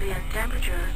Ambient temperature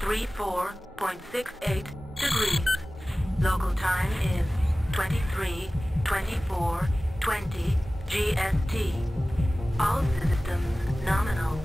34.68 degrees. Local time is 23, 24, 20 GST. All systems nominal.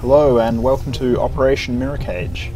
Hello and welcome to Operation Mirror Cage.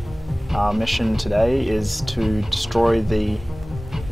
Our mission today is to destroy the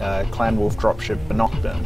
uh, Clan Wolf dropship Bannockburn.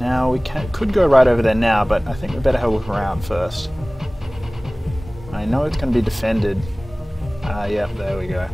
Now we could go right over there now, but I think we better have a look around first. I know it's going to be defended. Ah, uh, yep, there we go.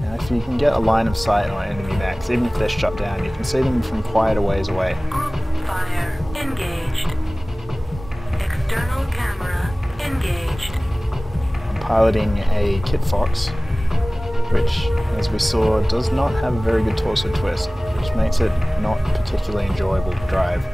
Now if you can get a line of sight on enemy mechs, even if they're shut down, you can see them from quite a ways away. Fire engaged. External camera engaged. I'm piloting a Kit Fox, which, as we saw, does not have a very good torso twist, which makes it not particularly enjoyable to drive.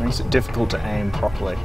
Makes it difficult to aim properly.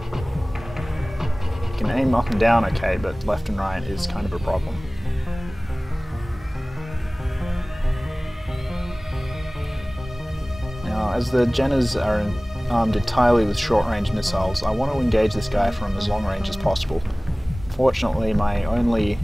You can aim up and down okay, but left and right is kind of a problem. Now, as the Jenners are armed entirely with short-range missiles, I want to engage this guy from as long range as possible. Fortunately, my only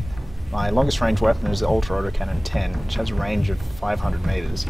my longest range weapon is the Ultra Autocannon 10, which has a range of 500 meters.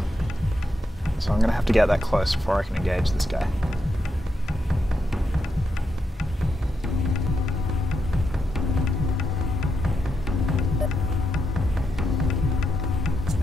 So I'm going to have to get that close before I can engage this guy.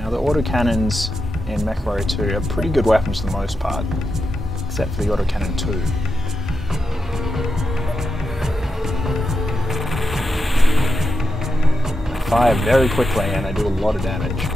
Now the autocannons in MechWarrior 2 are pretty good weapons for the most part, except for the autocannon 2. They fire very quickly and they do a lot of damage.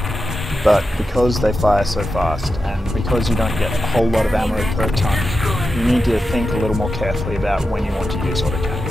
But because they fire so fast, and because you don't get a whole lot of ammo per time, you need to think a little more carefully about when you want to use autocannons.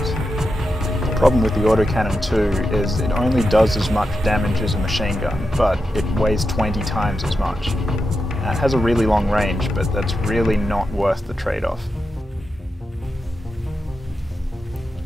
Problem with the autocannon 2 is it only does as much damage as a machine gun, but it weighs 20 times as much. Now, it has a really long range, but that's really not worth the trade-off.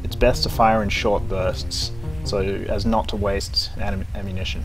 It's best to fire in short bursts, so as not to waste ammunition.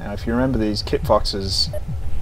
Now if you remember these Kit Fox's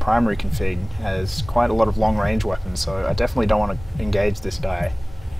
primary config has quite a lot of long range weapons so I definitely don't want to engage this guy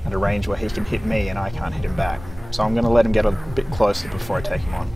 at a range where he can hit me and I can't hit him back. So I'm going to let him get a bit closer before I take him on.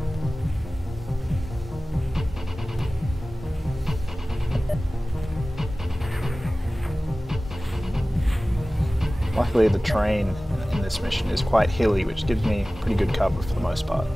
Luckily the terrain in this mission is quite hilly, which gives me pretty good cover for the most part.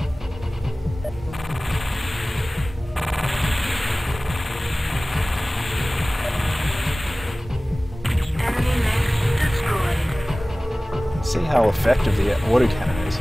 How effective the autocannon is.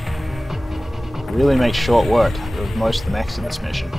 It really makes short work of most of the mechs in this mission.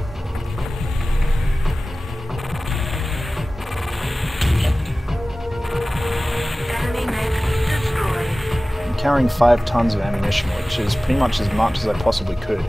carrying 5 tons of ammunition, which is pretty much as much as I possibly could.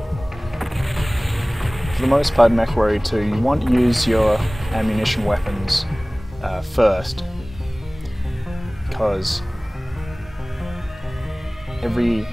For the most part in MechWarrior 2, you want to use your ammunition weapons uh, first, because every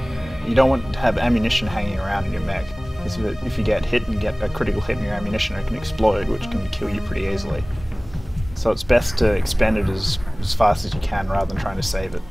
you don't want to have ammunition hanging around in your mech. Because if you get hit and get a critical hit in your ammunition, it can explode, which can kill you pretty easily. So it's best to expend it as, as fast as you can rather than trying to save it.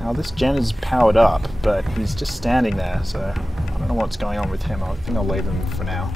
Now this gen is powered up, but he's just standing there, so I don't know what's going on with him. I think I'll leave him for now.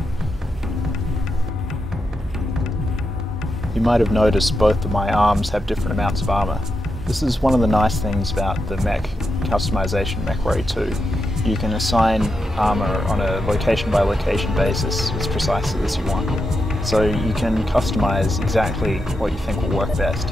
You might have noticed both of my arms have different amounts of armor. This is one of the nice things about the mech customization MechWarrior 2. You can assign armor on a location by location basis as precisely as you want. So you can customize exactly what you think will work best.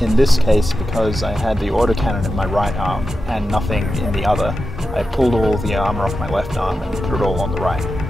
In this case, because I had the autocannon in my right arm and nothing in the other, I pulled all the armor off my left arm and put it all on the right.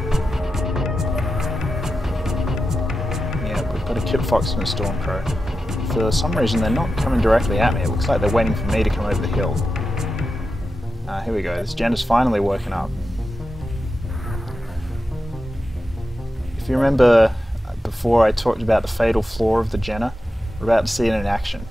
A Kit Fox and a Stormcrow. For some reason they're not coming directly at me, it looks like they're waiting for me to come over the hill. Uh, here we go, this gen is finally working up. If you remember before I talked about the fatal flaw of the Jenner, we're about to see it in action.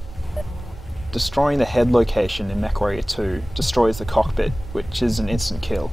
Destroying the head location in MechWarrior 2 destroys the cockpit, which is an instant kill.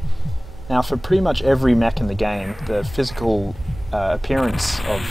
Now for pretty much every mech in the game, the physical uh, appearance of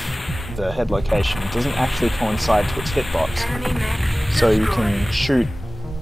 the head location doesn't actually coincide to its hitbox. So you can shoot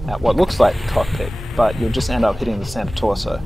at what looks like the cockpit, but you'll just end up hitting the center torso.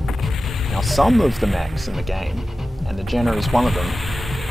Now, some of the mechs in the game, and the Jenner is one of them,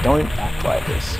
don't act like this.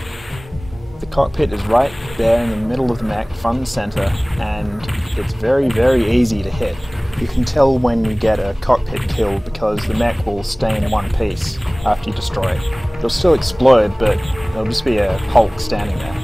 The cockpit is right there in the middle of the mech, front and center, and it's very, very easy to hit. You can tell when you get a cockpit kill because the mech will stay in one piece after you destroy it. It'll still explode, but there'll just be a Hulk standing there.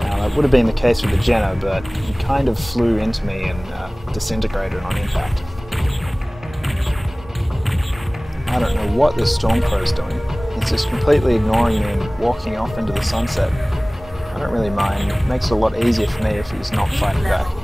Now, that would have been the case with the Jenner, but he kind of flew into me and uh, disintegrated on impact. I don't know what this Stormcrow is doing. He's just completely ignoring me and walking off into the sunset. I don't really mind. It makes it a lot easier for me if he's not fighting back.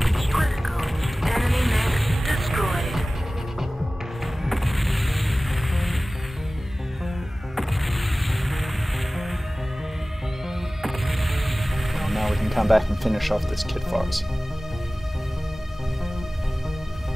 Come back and finish off this Fox.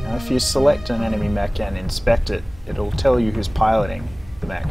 Now, if you select an enemy mech and inspect it, it'll tell you who's piloting the mech.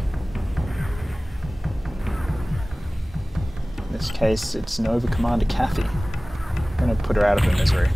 In this case, it's Nova Commander Kathy. I'm to put her out of her misery.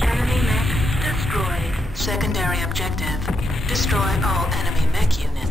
Enemy mech destroyed. Secondary objective. Destroy all enemy mech units.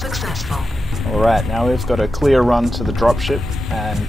Successful. Alright, now we've got a clear run to the dropship and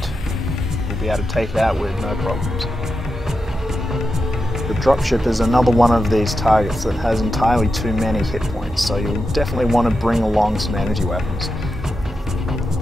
we'll be able to take it out with no problems. The dropship is another one of these targets that has entirely too many hit points, so you'll definitely want to bring along some energy weapons.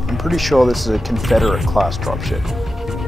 I'm pretty sure this is a Confederate class dropship.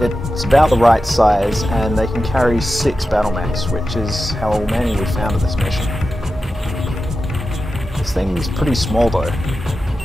It's about the right size and they can carry six battle mechs, which is how many we found in this mission. This thing's pretty small though.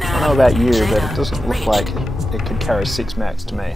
I don't know about you, but it doesn't look like it, could carry six mechs to me.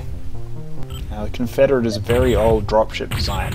Now, the Confederate is a very old dropship design.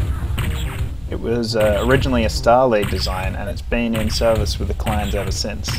It was uh, originally a Star League design, and it's been in service with the clans ever since.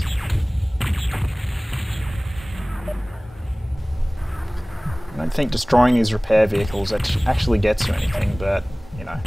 I don't think destroying these repair vehicles actually gets you anything, but, you know,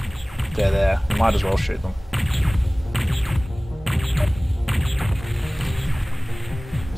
they're there. You might as well shoot them.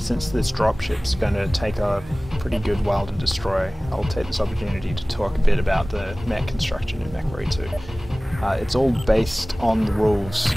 Since this dropship's going to take a pretty good while to destroy, I'll take this opportunity to talk a bit about the mech construction in MechWarrior 2. Uh, it's all based on the rules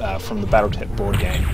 uh, from the Battletech board game.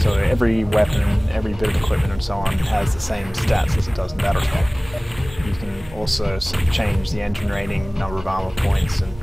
So every weapon, every bit of equipment and so on has the same stats as it does in Battletech. You can also s- change the engine rating, number of armor points, and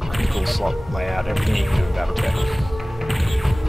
critical slot layout, everything you can do in Battletech.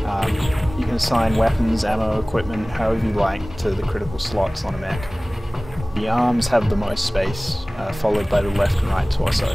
Um, you can assign weapons, ammo, equipment, however you like, to the critical slots on a mech. The arms have the most space, uh, followed by the left and right torso.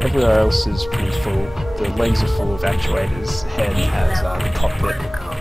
Everywhere else is pretty full. The legs are full of actuators, head has uh, the cockpit,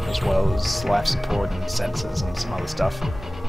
as well as life support and sensors and some other stuff.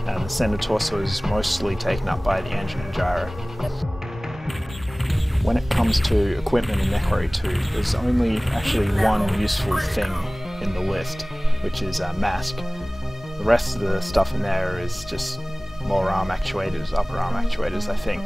And the center torso is mostly taken up by the engine and gyro. When it comes to equipment in MechWarrior 2, there's only actually one useful thing in the list, which is a MASC. The rest of the stuff in there is just more arm actuators, upper arm actuators, I think,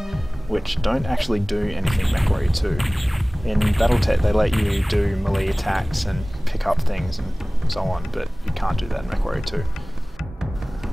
which don't actually do anything MechWarrior 2. In Battletech, they let you do melee attacks and pick up things and so on, but you can't do that in MechWarrior 2.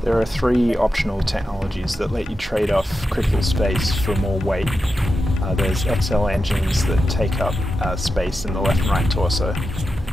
There are three optional technologies that let you trade off critical space for more weight. Uh, there's XL engines that take up uh, space in the left and right torso,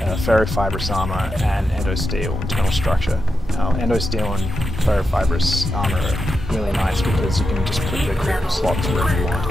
uh, ferrofibrous armor, and endosteel internal structure. Now, endosteel and ferrofibrous armor are really nice because you can just put the critical slots wherever you want.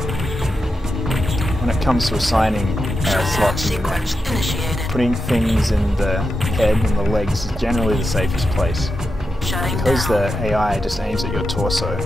When it comes to assigning uh, slots in the mech, putting things in the head and the legs is generally the safest place. Because the. AI just aims at your torso,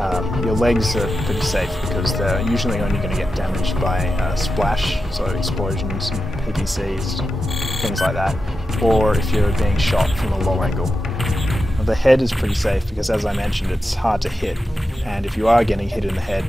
um, your legs are pretty safe because they're usually only going to get damaged by uh, splash, so explosions, PPCs, things like that, or if you're being shot from a low angle. The head is pretty safe because, as I mentioned, it's hard to hit, and if you are getting hit in the head,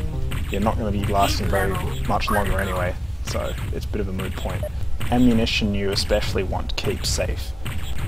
you're not going to be lasting very much longer anyway, so it's a bit of a moot point. Ammunition you especially want to keep safe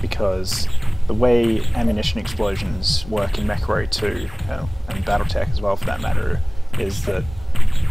because the way ammunition explosions work in MechWarrior 2, uh, and Battletech as well for that matter, is that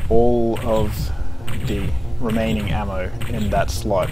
all of the remaining ammo in that slot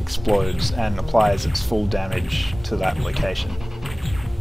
explodes and applies its full damage to that location.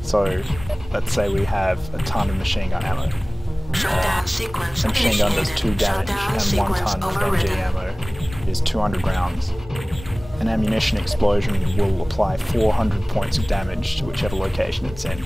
So let's say we have a ton of machine gun ammo. Machine gun does two damage and one ton of. MG ammo is 200 rounds. An ammunition explosion will apply 400 points of damage to whichever location it's in,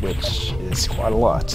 which is quite a lot.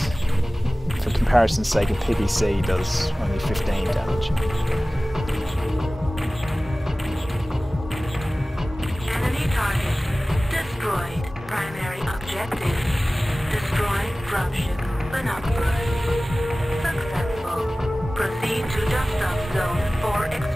For comparison's sake, a PPC does only 15 damage. Enemy target destroyed. Primary objective destroy dropship Bannockburn. Successful. Proceed to dust-off zone for.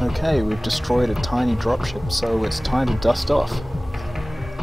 Okay, we've destroyed a tiny dropship, so it's time to dust off.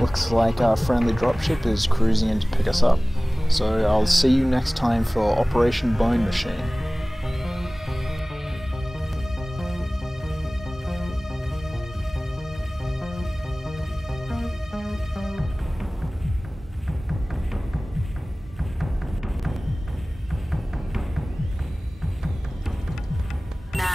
Looks like our friendly dropship is cruising in to pick us up, so I'll see you next time for Operation Bone Machine.